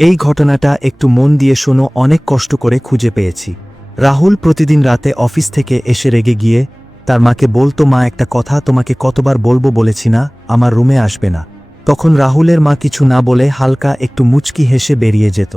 এই ঘটনাটা একটু মন দিয়ে শোনো, অনেক কষ্ট করে খুঁজে পেয়েছি। রাহুল প্রতিদিন রাতে অফিস থেকে এসে রেগে গিয়ে, তার মাকে বলতো মা, একটা কথা তোমাকে কতবার বলব বলেছি না, আমার রুমে আসবে না। তখন রাহুলের মা কিছু না বলে হালকা একটু মুচকি হেসে বেরিয়ে যেত।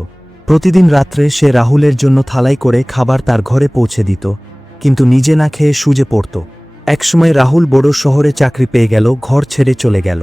প্রতিদিন রাত্রে সে রাহুলের জন্য থালাই করে খাবার তার ঘরে পৌঁছে দিত, কিন্তু নিজে না খেয়ে সুজে পড়ত। একসময় রাহুল বড় শহরে চাকরি পেয়ে গেল, ঘর ছেড়ে চলে গেল।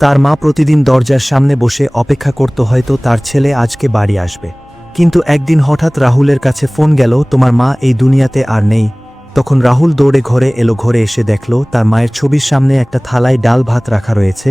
তার মা প্রতিদিন দরজার সামনে বসে অপেক্ষা করত হয়তো তার ছেলে আজকে বাড়ি আসবে। কিন্তু একদিন হঠাৎ রাহুলের কাছে ফোন গেল, তোমার মা এই দুনিয়াতে আর নেই। তখন রাহুল দৌড়ে ঘরে এলো, ঘরে এসে দেখল তার মায়ের ছবির সামনে একটা থালায় ডাল ভাত রাখা রয়েছে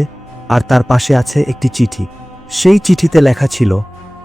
আর তার পাশে আছে একটি চিঠি। সেই চিঠিতে লেখা ছিল,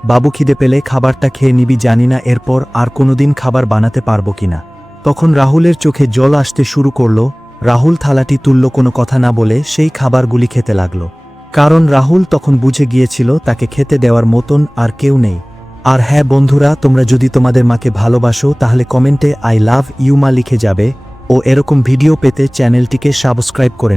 বাবু খিদে পেলে খাবারটা খেয়ে নিবি, জানি না এরপর আর কোনোদিন খাবার বানাতে পারব কিনা। তখন রাহুলের চোখে জল আসতে শুরু করল রাহুল থালাটি তুলল কোনো কথা না বলে সেই খাবারগুলি খেতে লাগল। কারণ রাহুল তখন বুঝে গিয়েছিল তাকে খেতে দেওয়ার মতন আর কেউ নেই। আর হ্যাঁ বন্ধুরা, তোমরা যদি তোমাদের মাকে ভালোবাসো, তাহলে কমেন্টে আই লাভ ইউমা লিখে যাবে ও এরকম ভিডিও পেতে চ্যানেলটিকে সাবস্ক্রাইব করে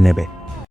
নেবে।